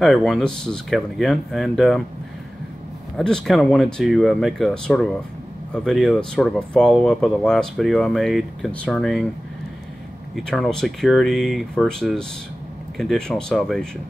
Hi everyone, this is Kevin again, and um, I just kind of wanted to uh, make a sort of a, a video that's sort of a follow-up of the last video I made concerning eternal security versus conditional salvation.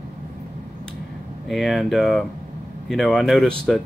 And, uh, you know, I noticed that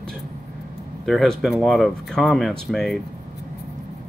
there has been a lot of comments made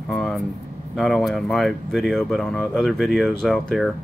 on, not only on my video, but on other videos out there,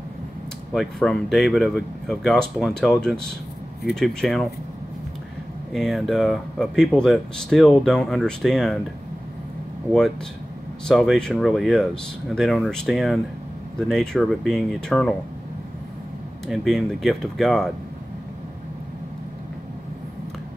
like from David of, of Gospel Intelligence YouTube channel, and uh, people that still don't understand what salvation really is, and they don't understand the nature of it being eternal and being the gift of God.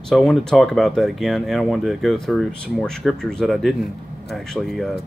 So I wanted to talk about that again, and I wanted to go through some more scriptures that I didn't actually. Uh,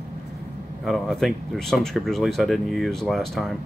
I don't. I think there's some scriptures at least I didn't use last time,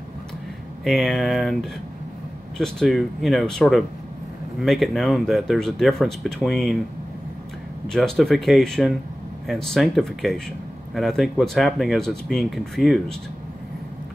and just to you know sort of make it known that there's a difference between justification and sanctification. And I think what's happening is it's being confused.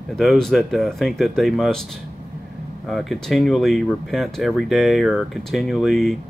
Those that uh, think that they must uh, continually repent every day or continually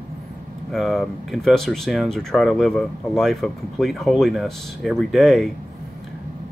um, confess their sins or try to live a, a life of complete holiness every day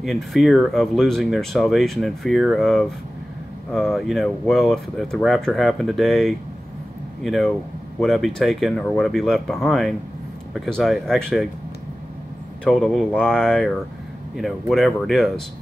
in fear of losing their salvation, in fear of, uh, you know, well, if, if the rapture happened today, you know, would I be taken or would I be left behind because I actually told a little lie or, you know, whatever it is.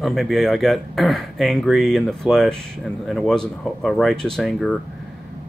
Or maybe I got angry in the flesh and, and it wasn't a righteous anger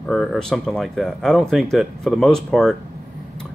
or, or something like that. I don't think that, for the most part,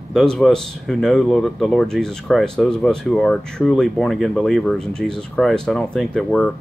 those of us who know Lord, the Lord Jesus Christ, those of us who are truly born again believers in Jesus Christ, I don't think that we're,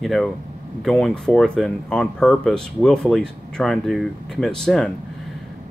you know, going forth and on purpose, willfully trying to commit sin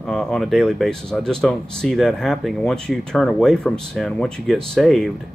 uh, on a daily basis. I just don't see that happening. once you turn away from sin, once you get saved,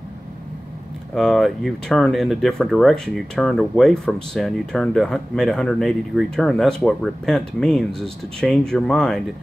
uh, you turned in a different direction. You turned away from sin. You turned to made a 180 degree turn. That's what repent means: is to change your mind,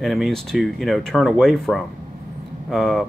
and it means to you know turn away from. Uh,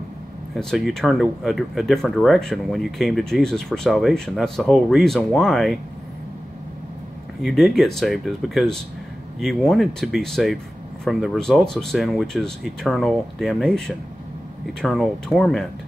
and so you turned a, a, a different direction when you came to Jesus for salvation. That's the whole reason why you did get saved is because you wanted to be saved from the results of sin, which is eternal damnation, eternal torment.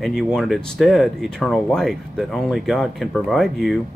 And you wanted instead eternal life that only God can provide you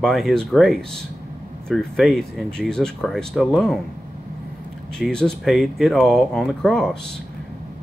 by His grace through faith in Jesus Christ alone. Jesus paid it all on the cross.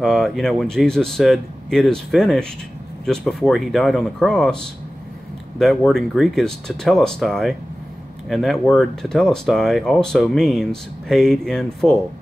Uh, you know, when Jesus said, It is finished, just before He died on the cross, that word in Greek is tetelestai, and that word tetelestai also means paid in full.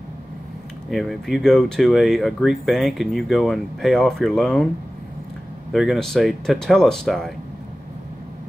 If you go to a, a Greek bank and you go and pay off your loan, they're going to say tetelestai,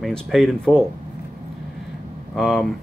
means paid in full. Um,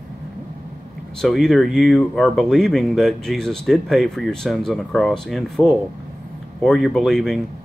so either you are believing that Jesus did pay for your sins on the cross in full, or you're believing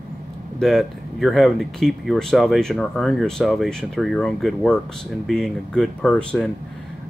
that you're having to keep your salvation or earn your salvation through your own good works and being a good person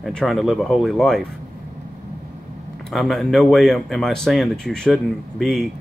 and trying to live a holy life. I'm not, in no way am, am I saying that you shouldn't be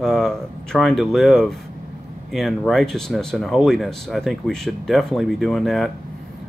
uh, trying to live in righteousness and holiness. I think we should definitely be doing that.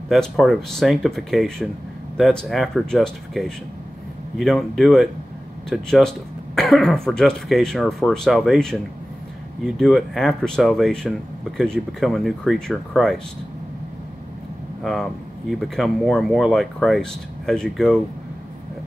That's part of sanctification. That's after justification. You don't do it to just for justification or for salvation. You do it after salvation because you become a new creature in Christ. Um, you become more and more like Christ as you go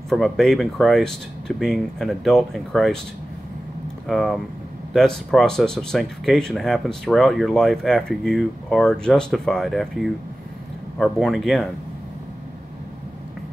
from a babe in Christ to being an adult in Christ. Um, that's the process of sanctification that happens throughout your life after you are justified, after you are born again.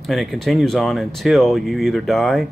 And it continues on until you either die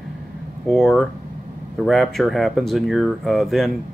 or the rapture happens and you uh, then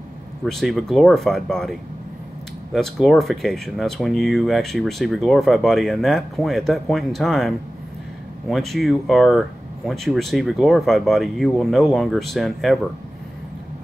receive a glorified body. That's glorification. That's when you actually receive your glorified body. And that point, at that point in time, once you are, once you receive your glorified body, you will no longer sin ever.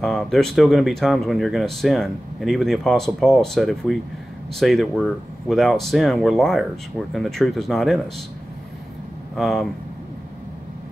Uh, there's still going to be times when you're going to sin, and even the Apostle Paul said, if we say that we're without sin, we're liars, we're, and the truth is not in us. Um,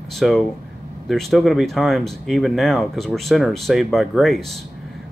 so there's still going to be times, even now, because we're sinners saved by grace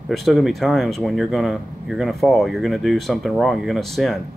there's still going to be times when you're going to you're going to fall you're going to do something wrong you're going to sin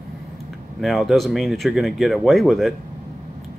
now it doesn't mean that you're going to get away with it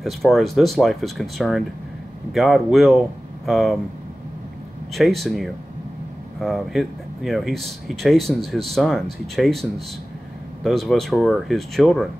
as far as this life is concerned God will um, chasten you. Uh, he, you know, he's he chastens his sons. He chastens those of us who are his children.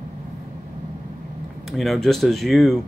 You know, just as you,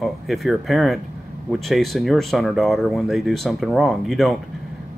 uh, if you're a parent, would chasten your son or daughter when they do something wrong. You don't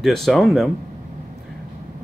disown them.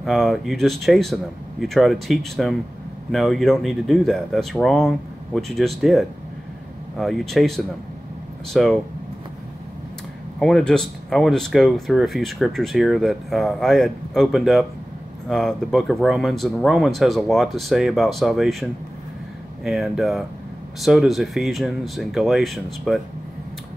Uh, you just chasten them. You try to teach them, no, you don't need to do that. That's wrong. What you just did. Uh, you chasten them. So I want to just I want to just go through a few scriptures here that uh, I had opened up uh, the book of Romans, and Romans has a lot to say about salvation, and uh, so does Ephesians and Galatians. But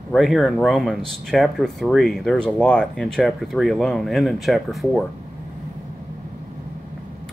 right here in Romans chapter three, there's a lot in chapter three alone, and in chapter four.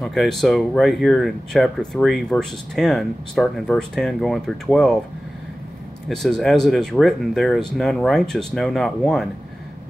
Okay, so right here in chapter 3, verses 10, starting in verse 10, going through 12, it says, As it is written, There is none righteous, no, not one.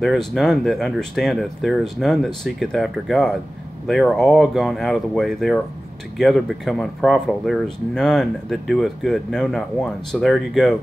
There is none that understandeth, there is none that seeketh after God. They are all gone out of the way, they are together become unprofitable. There is none that doeth good, no, not one. So there you go,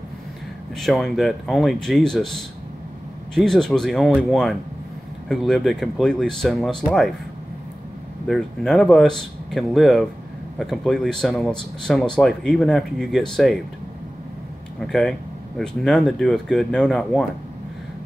showing that only Jesus, Jesus was the only one who lived a completely sinless life. There's none of us can live a completely sinless, sinless life, even after you get saved. Okay? There's none that doeth good, no, not one.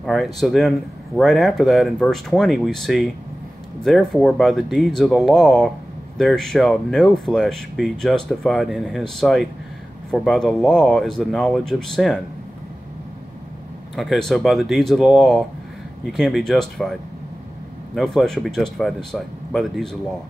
All right, so then right after that in verse 20, we see, Therefore, by the deeds of the law, there shall no flesh be justified in his sight, for by the law is the knowledge of sin. Okay, so by the deeds of the law, you can't be justified. No flesh shall be justified in his sight by the deeds of the law.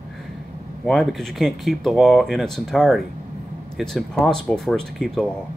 Why? Because you can't keep the law in its entirety. It's impossible for us to keep the law.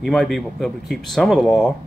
You might be able to keep some of the law,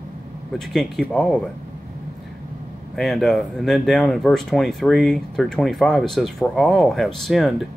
but you can't keep all of it. And uh, and then down in verse 23 through 25 it says, "For all have sinned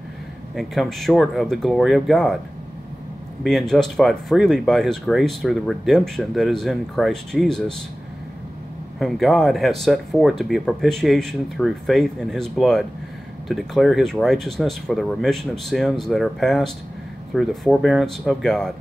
and come short of the glory of God, being justified freely by His grace through the redemption that is in Christ Jesus, whom God hath set forth to be a propitiation through faith in His blood, to declare His righteousness for the remission of sins that are past through the forbearance of God."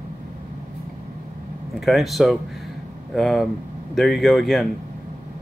Okay, so um, there you go again.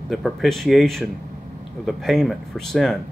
The propitiation the payment for sin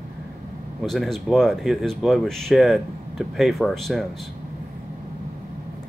was in his blood. His blood was shed to pay for our sins.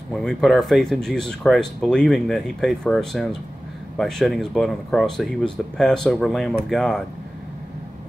When we put our faith in Jesus Christ, believing that he paid for our sins by shedding his blood on the cross, that he was the Passover Lamb of God,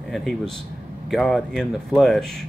and he was God in the flesh,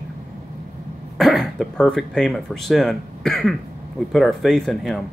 the perfect payment for sin, we put our faith in him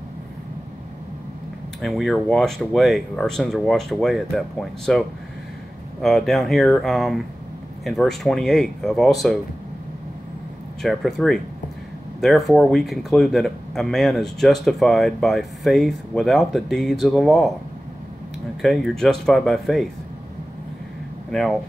and we are washed away. Our sins are washed away at that point. So, uh, down here um, in verse 28 of also chapter 3. Therefore, we conclude that a man is justified by faith without the deeds of the law. Okay, you're justified by faith. Now,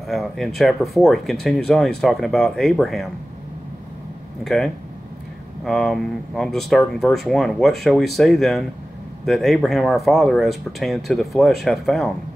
uh, in chapter 4, he continues on, he's talking about Abraham. Okay, um, I'm just starting verse 1. What shall we say then? that Abraham our father, as pertaining to the flesh, hath found.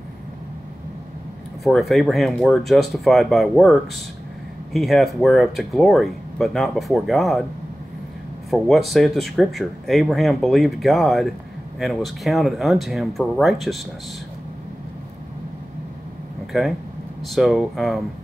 For if Abraham were justified by works, he hath whereof to glory, but not before God. For what saith the Scripture? Abraham believed God, and it was counted unto him for righteousness. Okay? So, um,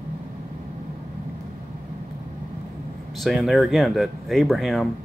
saying there again that Abraham,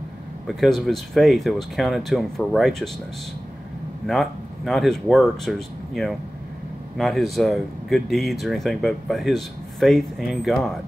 because of his faith, it was counted to him for righteousness not not his works or his, you know not his uh, good deeds or anything, but but his faith in God.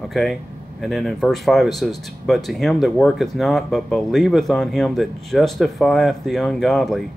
Okay, and then in verse five it says, "But to him that worketh not, but believeth on him that justifieth the ungodly,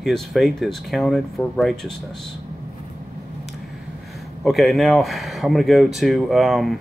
his faith is counted for righteousness." Okay, now I'm going to go to. Um,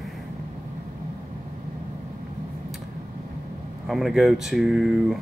I'm going to go to.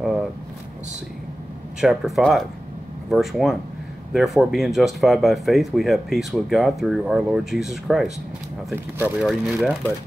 Uh, let's see, chapter 5, verse 1. Therefore, being justified by faith, we have peace with God through our Lord Jesus Christ. I think you probably already knew that, but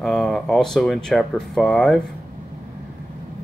uh, also in chapter 5,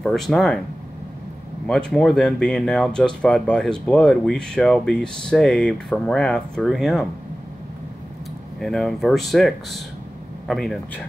verse 9. Much more than being now justified by his blood, we shall be saved from wrath through him. In um, verse 6, I mean in ch-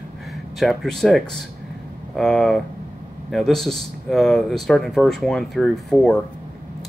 chapter 6, uh, now this is uh, starting in verse 1 through 4.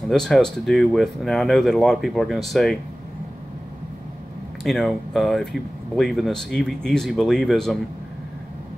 And this has to do with, now I know that a lot of people are going to say, you know, uh, if you believe in this easy, believism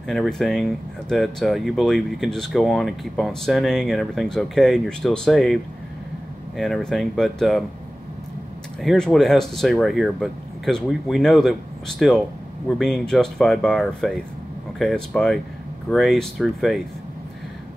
and everything, that uh, you believe you can just go on and keep on sinning and everything's okay and you're still saved and everything. But um, here's what it has to say right here. But because we, we know that still we're being justified by our faith. Okay, it's by grace through faith.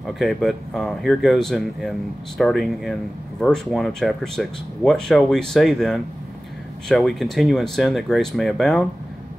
Okay, but uh, here goes in, in starting in verse 1 of chapter 6. What shall we say then? Shall we continue in sin that grace may abound?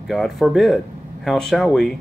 God forbid. How shall we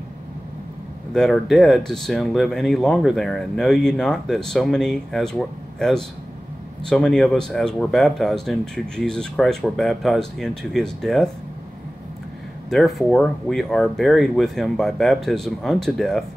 that are dead to sin live any longer therein? Know ye not that so many as were as so many of us as were baptized into Jesus Christ were baptized into his death? Therefore we are buried with him by baptism unto death,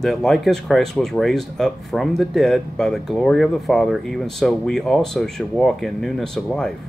that like as Christ was raised up from the dead by the glory of the Father, even so we also should walk in newness of life.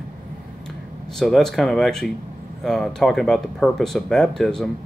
So that's kind of actually uh, talking about the purpose of baptism.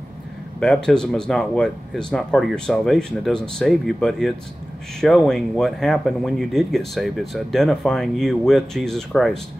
Baptism is not what is not part of your salvation. It doesn't save you, but it's showing what happened when you did get saved. It's identifying you with Jesus Christ,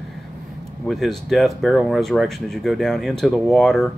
with His death, burial, and resurrection as you go down into the water.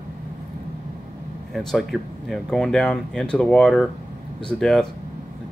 And it's like you're you know going down into the water is the death,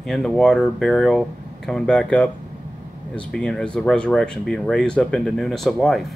in the water, burial, coming back up is being is the resurrection, being raised up into newness of life.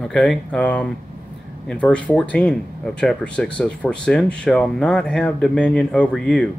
Okay, um, in verse 14 of chapter 6 says, For sin shall not have dominion over you,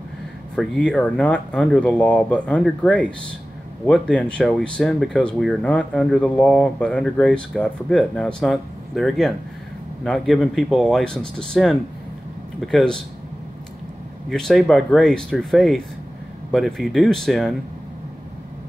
for ye are not under the law, but under grace. What then shall we sin because we are not under the law, but under grace? God forbid. Now, it's not, there again, not giving people a license to sin because you're saved by grace through faith, but if you do sin,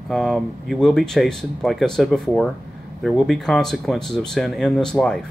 um, you will be chastened, like I said before. There will be consequences of sin in this life.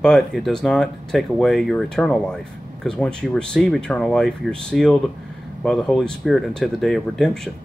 But it does not take away your eternal life. Because once you receive eternal life, you're sealed by the Holy Spirit until the day of redemption.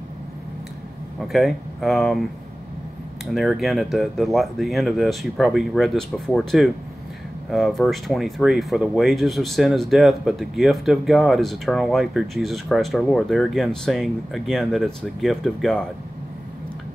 Okay? Um, and there again, at the, the, the end of this, you probably read this before too. Uh, verse 23 For the wages of sin is death, but the gift of God is eternal life through Jesus Christ our Lord. There again, saying again that it's the gift of God.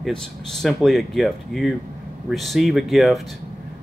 It's simply a gift. You receive a gift,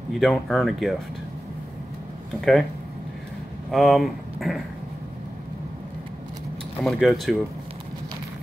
you don't earn a gift. Okay? Um, I'm going to go to,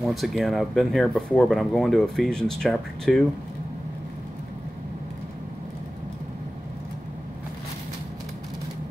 once again, I've been here before, but I'm going to Ephesians chapter 2.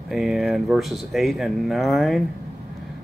And verses 8 and 9.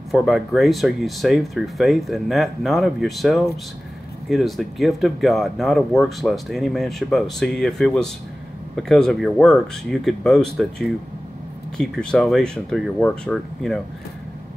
For by grace are ye saved through faith, and that not of yourselves. It is the gift of God, not of works, lest any man should boast. See, if it was because of your works, you could boast that you keep your salvation through your works, or you know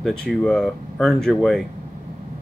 that you uh, earned your way.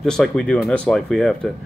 Just like we do in this life, we have to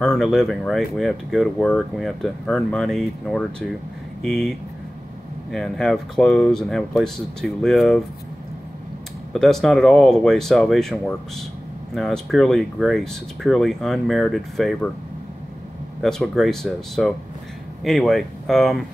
earn a living, right? We have to go to work, we have to earn money in order to eat and have clothes and have places to live. But that's not at all the way salvation works. Now, it's purely grace, it's purely unmerited favor. That's what grace is. So, anyway, um,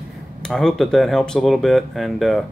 I hope that that helps a little bit. And uh,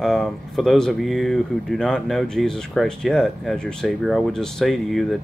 um, for those of you who do not know Jesus Christ yet as your Savior, I would just say to you that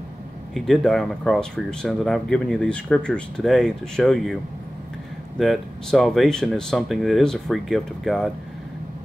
He did die on the cross for your sins. And I've given you these scriptures today to show you that salvation is something that is a free gift of God.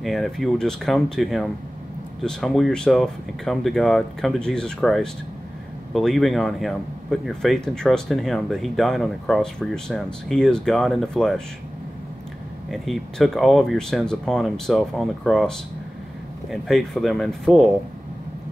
And if you will just come to Him just humble yourself and come to God, come to Jesus Christ, believing on Him, putting your faith and trust in Him that He died on the cross for your sins. He is God in the flesh. And He took all of your sins upon Himself on the cross and paid for them in full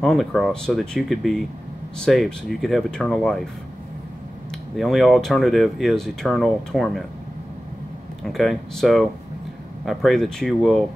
on the cross so that you could be saved, so you could have eternal life. The only alternative is eternal torment. Okay? So I pray that you will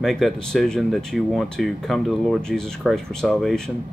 make that decision that you want to come to the Lord Jesus Christ for salvation,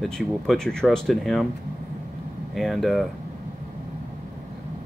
that you will put your trust in Him, and uh,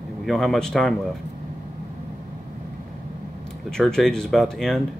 we don't have much time left. The church age is about to end.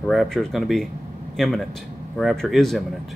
The rapture is going to be imminent. The rapture is imminent.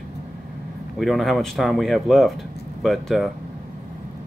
We don't know how much time we have left, but uh,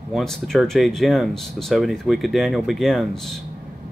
once the church age ends, the 70th week of Daniel begins,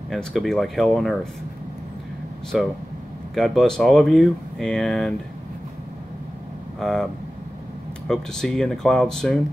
and it's going to be like hell on earth. So, God bless all of you, and um, hope to see you in the clouds soon,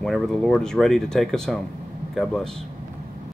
whenever the Lord is ready to take us home. God bless.